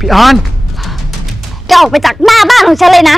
พี่ออน แกออกไปจากหน้าบ้านของฉันเลยนะ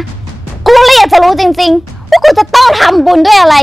กูเลยอยากจะรู้จริงๆ ว่ากูจะต้องทำบุญด้วยอะไร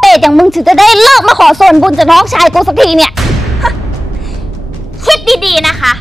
เปรตอย่างมึงถึงจะได้เลิกมาขอส่วนบุญจากน้องชายกูสักทีเนี่ย คิดดีๆนะคะ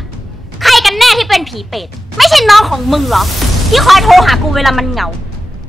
ใครกันแน่ที่เป็นผีเปรตไม่ใช่น้องของมึงเหรอ ที่คอยโทรหากูเวลามันเหงา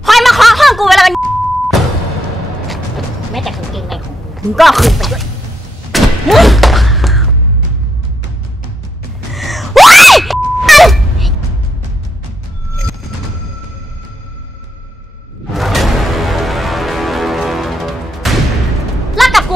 คอยมาเคาะห้องกูเวลามัน แม้แต่กางเกงในของมึงมึงก็เอาคืนไปด้วยว้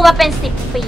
มาเป็นสิบปี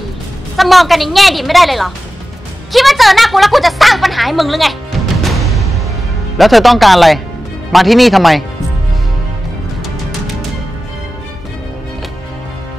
จะมองกันในแง่ดีไม่ได้เลยเหรอ คิดว่าเจอหน้ากูแล้วกูจะสร้างปัญหาให้มึงหรือไง แล้วเธอต้องการอะไร มาที่นี่ทำไม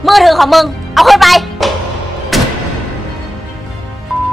มือถือของมึง เอาขึ้นไป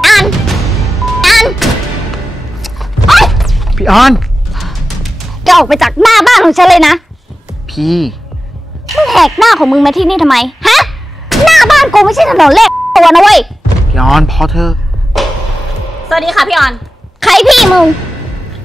อัน อันโอ๊ยพี่ออน แกออกไปจากหน้าบ้านของฉันเลยนะ พี่มึงแหกหน้าของมึงมาที่นี่ทำไม ฮะหน้าบ้านกูไม่ใช่ถนนเล็กตัวนะเว้ย พี่ออนพอเธอะสวัสดีค่ะพี่ออน ใครพี่มึง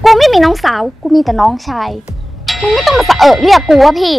กูไม่มีน้องสาว กูมีแต่น้องชาย มึงไม่ต้องมาสะเอะเรียกกูว่าพี่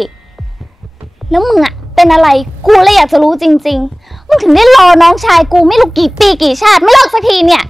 แล้วมึงอะเป็นอะไร กูเลยอยากจะรู้จริง ๆ มึงถึงได้รอน้องชาย กูไม่รู้กี่ปีกี่ชาติ ไม่เลิกสักทีเนี่ย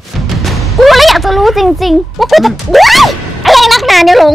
กูเลยอยากจะรู้จริง ๆ ว่ากูจะว้ายอะไรนักหนาเนี่ยหลง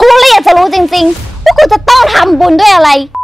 กูเลยอยากจะรู้จริง ๆ ว่ากูจะต้องทำบุญด้วยอะไรเป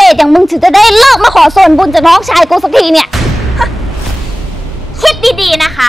รตอย่างมึงถึงจะได้เลิกมาขอส่วนบุญจากน้องชายกูสักทีเนี่ย คิดดีๆนะคะ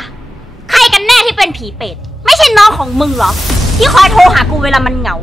ใครกันแน่ที่เป็นผีเปรตไม่ใช่น้องของมึงเหรอที่คอยโทรหากูเวลามันเหงา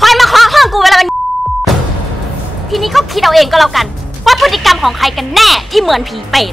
คอยมาเคาะห้องกูเวลามัน ทีนี้ก็คิดเอาเองก็แล้วกัน ว่าพฤติกรรมของใครกันแน่ที่เหมือนผีเปรต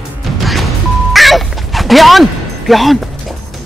พี่ออนพี่ออน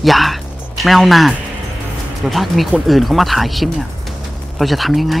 อย่าไม่เอานาเดี๋ยวถ้ามีคนอื่นเขามาถ่ายคลิปเนี่ย เราจะทำยังไง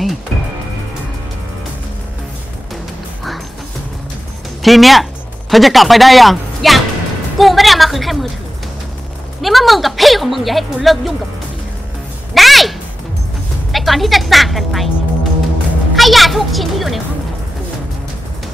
ทีเนี้ยเธอจะกลับไปได้ยังอย่างกูไม่ได้เอามาคืนแค่มือถือ นี่มามึงกับพี่ของมึงอย่าให้กูเลิกยุ่งกับมึงดีนะได้ แต่ก่อนที่จะจากกันไปเนี่ยขยะทุกชิ้นที่อยู่ในห้องของกู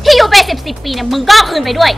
ที่อยู่ไปสิบสิบปีเนี่ยมึงก็เอาคืนไปด้วย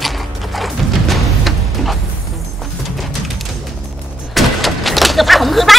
เสื้อผ้าของมึงคืนไป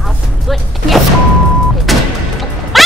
เอาด้วยเนี่ย ไป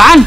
อัน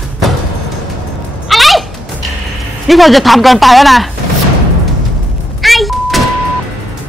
นี่เธอจะทำเกินไปแล้วนะ ไอาย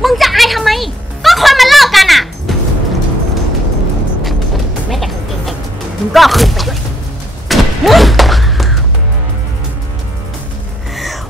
มึงจะอายทำไม ก็คนมันเลิกกันอะแม้แต่กางเกงในมึงก็เอาคืนไปด้วย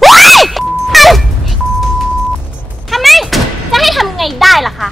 ว้ายทำไม จะให้ทำไงได้ล่ะคะ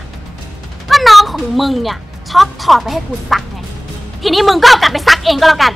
ก็น้องของมึงเนี่ยชอบถอดไปให้กูซักไง ทีนี้มึงก็เอากลับไปซักเองก็แล้วกัน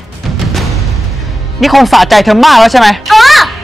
นี่คงสะใจเธอมากแล้วใช่ไหม เออ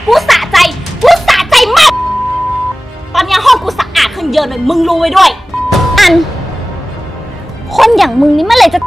กูสะใจ กูสะใจมาก ตอนนี้ห้องกูสะอาดขึ้นเยอะเลย มึงรู้ไว้ด้วย อัน คนอย่างมึงนี่เมื่อไหร่จะ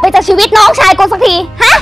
ไปจากชีวิตน้องชายกูสักที ฮะ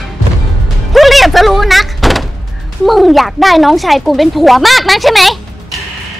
กูเลยอยากจะรู้นัก มึงอยากได้น้องชายกูเป็นผัวมากนะใช่ไหม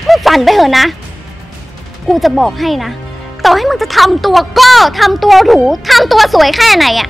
มึงฝันไปเถอะนะ กูจะบอกให้นะ ต่อให้มึงจะทำตัวก็ทำตัวหรูทำตัวสวยแค่ไหนอะ่ะ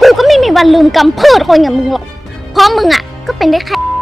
กูก็ไม่มีวันลืมกำพืชคนอย่างมึงหรอก เพราะมึงอะ่ะ ก็เป็นได้แค่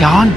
พี่ออน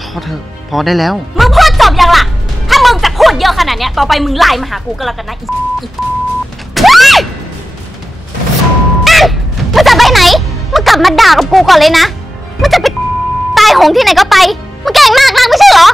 พอเธอะพอได้แล้ว มึงพูดจบยังล่ะ ถ้ามึงจะพูดเยอะขนาดเนี้ย ต่อไปมึงไลน์มาหากูก็แล้วกันนะอีอีมึงจะไปไหน มึงกลับมาด่ากับกูก่อนเลยนะ มึงจะไปตายโหงที่ไหนก็ไป มึงเก่งมากนักไม่ใช่เหรอ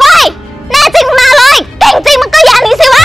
เฮ้ย แน่จริงมาเลย เก่งจริงมึงก็อย่าหนีสิวะ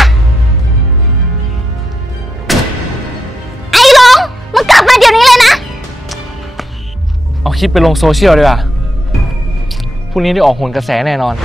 ไอ้หลงมึงกลับมาเดี๋ยวนี้เลยนะ เอาคลิปไปลงโซเชียลดีกว่า พรุ่งนี้ได้ออกหนกระแสแน่นอน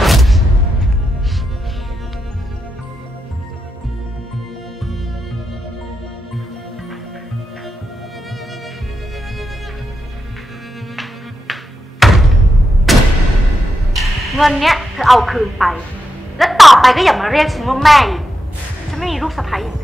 เงินเนี้ยเธอเอาคืนไป แล้วต่อไปก็อย่ามาเรียกฉันว่าแม่อีก ฉันไม่มีลูกสะใภ้อย่างเ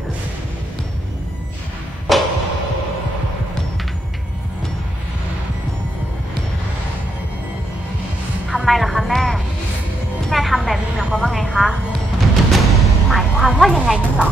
ธอ ยความว่ายังไงนั่นหรอ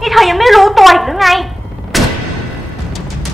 นี่เธอยังไม่รู้ตัวอีกหรือไง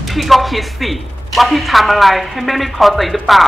พี่ก็คิดสิ ว่าพี่ทำอะไรให้แม่ไม่พอใจหรือเปล่า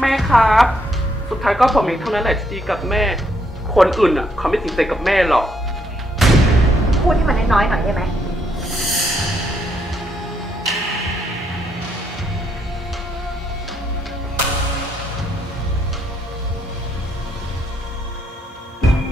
แม่ครับ สุดท้ายก็ผมเองเท่านั้นแหละที่ดีกับแม่ คนอื่นอะ เขาไม่จริงใจกับแม่หรอก พูดให้มันน้อยๆหน่อยได้ไหม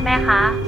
แม่คะนี่มันเ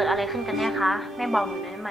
กิดอะไรขึ้นกันแน่คะแม่บอกหนูหน่อยได้ไหม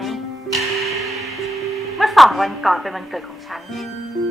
เมื่อสองวันก่อนเป็นวันเกิดของฉัน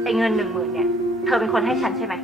ไอ้เงินหนึ่งหมื่นเนี่ย เธอเป็นคนให้ฉันใช่ไหม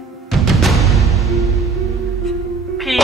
พี่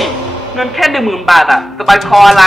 เงินแค่หนึ่งหมื่นบาทอะจะไปพออะไร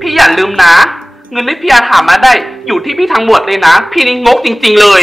พี่อย่าลืมนะ เงินที่พี่อาถามมาได้ อยู่ที่พี่ทั้งหมดเลยนะ พี่นี่งกจริง ๆเลย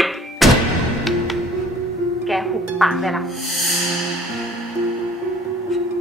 แกหุบปากเลยล่ะ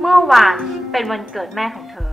เมื่อวานเป็นวันเกิดแม่ของเธอ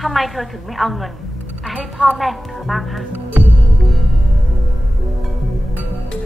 ทำไมเธอถึงไม่เอาเงินไป ให้พ่อแม่ของเธอบ้างฮะ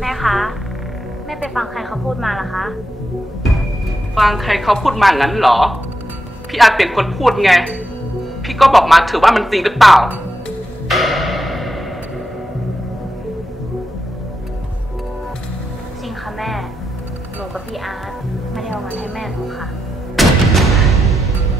แม่คะแม่ไปฟังใครเขาพูดมาล่ะคะ ฟังใครเขาพูดมางั้นเหรอ พี่อาจเป็นคนพูดไง พี่ก็บอกมาถือว่ามันจริงหรือเปล่า จริงค่ะแม่ หนูกับพี่อาร์ตไม่ได้เอาเงินให้แม่หนูค่ะ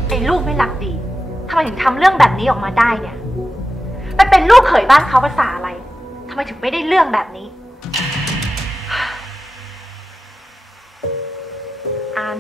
ไอ้ลูกไม่หลักดีทำไมถึงทำเรื่องแบบนี้ออกมาได้เนี่ย มันเป็นลูกเขยบ้านเขาภาษาอะไรทำไมถึงไม่ได้เรื่องแบบนี้ อัน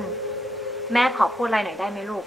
แม่ขอพูดอะไรหน่อยได้ไหมลูก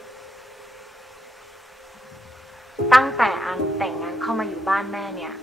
ตั้งแต่อันแต่งงานเข้ามาอยู่บ้านแม่เนี่ย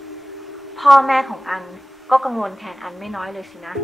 พ่อแม่ของอันก็กังวลแทนอันไม่น้อยเลยสินะ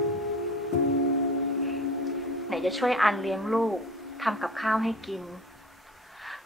ไหนจะช่วยอันเลี้ยงลูกทำกับข้าวให้กิน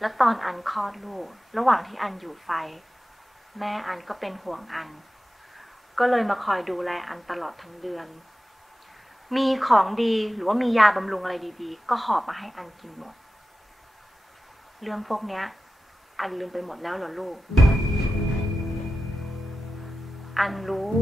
แล้วตอนอันคลอดลูก ระหว่างที่อันอยู่ไฟ แม่อันก็เป็นห่วงอัน ก็เลยมาคอยดูแลอันตลอดทั้งเดือน มีของดีหรือว่ามียาบำรุงอะไรดีๆ ก็หอบมาให้อันกินหมด เรื่องพวกเนี้ย อันลืมไปหมดแล้วเหรอลูก อันรู้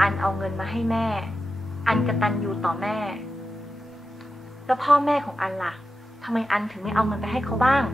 อันเอาเงินมาให้แม่ อันกระตันยูต่อแม่ แล้วพ่อแม่ของอันล่ะทำไมอันถึงไม่เอาเงินไปให้เขาบ้าง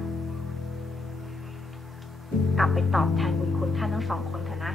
กลับไปตอบแทนบุญคุณท่านทั้งสองคนเถอะนะ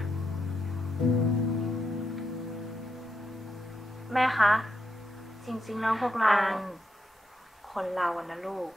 แม่คะ จริงๆแล้วพวกเราอันคนเราอะนะลูก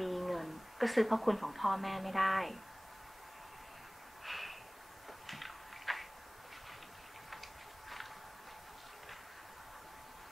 มีเงินก็ซื้อพระคุณของพ่อแม่ไม่ได้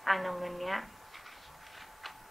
อันเอาเงินเนี้ย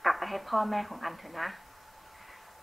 กลับไปให้พ่อแม่ของอันเถอะนะ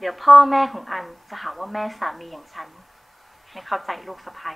เดี๋ยวพ่อแม่ของอันจะหาว่าแม่สามีอย่างฉัน ไม่เข้าใจลูกสะใภ้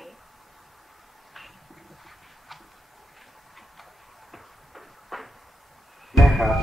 แม่ครับ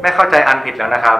แม่เข้าใจอันผิดแล้วนะครับ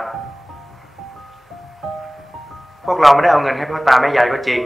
พวกเราไม่ได้เอาเงินให้พ่อตาแม่ยายก็จริง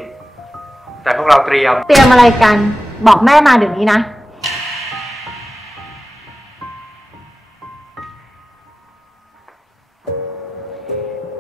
แต่พวกเราเตรียม เตรียมอะไรกัน บอกแม่มาเดี๋ยวนี้นะ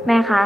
แม่คะ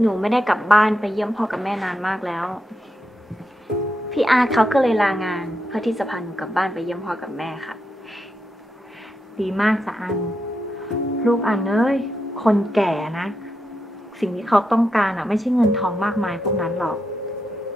หนูไม่ได้กลับบ้านไปเยี่ยมพ่อกับแม่นานมากแล้ว พี่อาร์ตเขาก็เลยลางาน เพื่อที่จะพาหนูกลับบ้านไปเยี่ยมพ่อกับแม่ค่ะ ดีมากสะอัน ลูกอันเอ้ย คนแก่นะ สิ่งที่เขาต้องการอะ ไม่ใช่เงินทองมากมายพวกนั้นหรอก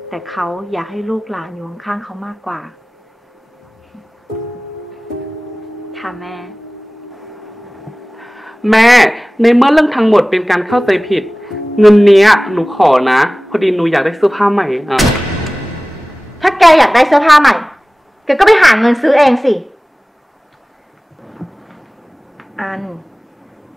แต่เขาอยากให้ลูกหลานอยู่ข้างๆเขามากกว่า ค่ะแม่ แม่ในเมื่อเรื่องทั้งหมดเป็นการเข้าใจผิด เงินเนี้ยหนูขอนะ พอดีหนูอยากได้เสื้อผ้าใหม่อะถ้าแกอยากได้เสื้อผ้าใหม่ แกก็ไปหาเงินซื้อเองสิ อัน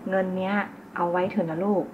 เงินเนี้ย เอาไว้เถอะนะลูก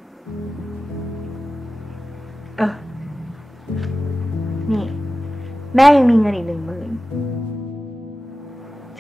เออ นี่ แม่ยังมีเงินอีกหนึ่งหมื่น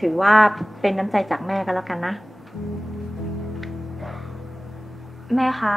ถือว่าเป็นน้ำใจจากแม่ก็แล้วกันนะ แม่คะ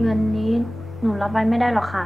เงินนี้หนูรับไว้ไม่ได้หรอกค่ะ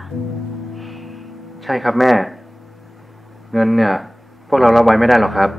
ใช่ครับแม่ เงินเนี่ย พวกเรารับไว้ไม่ได้หรอกครับ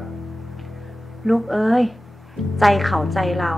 ลูกเอ้ย ใจเขาใจเรา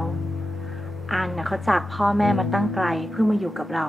อันน่ะเขาจากพ่อแม่มาตั้งไกลเพื่อมาอยู่กับเรา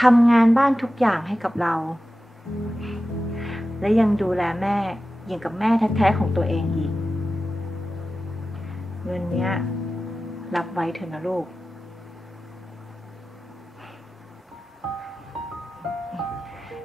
ทำงานบ้านทุกอย่างให้กับเรา และยังดูแลแม่อย่างกับแม่แท้ๆของตัวเองอีก เงินเนี้ย รับไว้เถอะนะลูก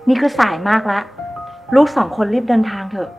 นี่คือสายมากละ ลูกสองคนรีบเดินทางเถอะ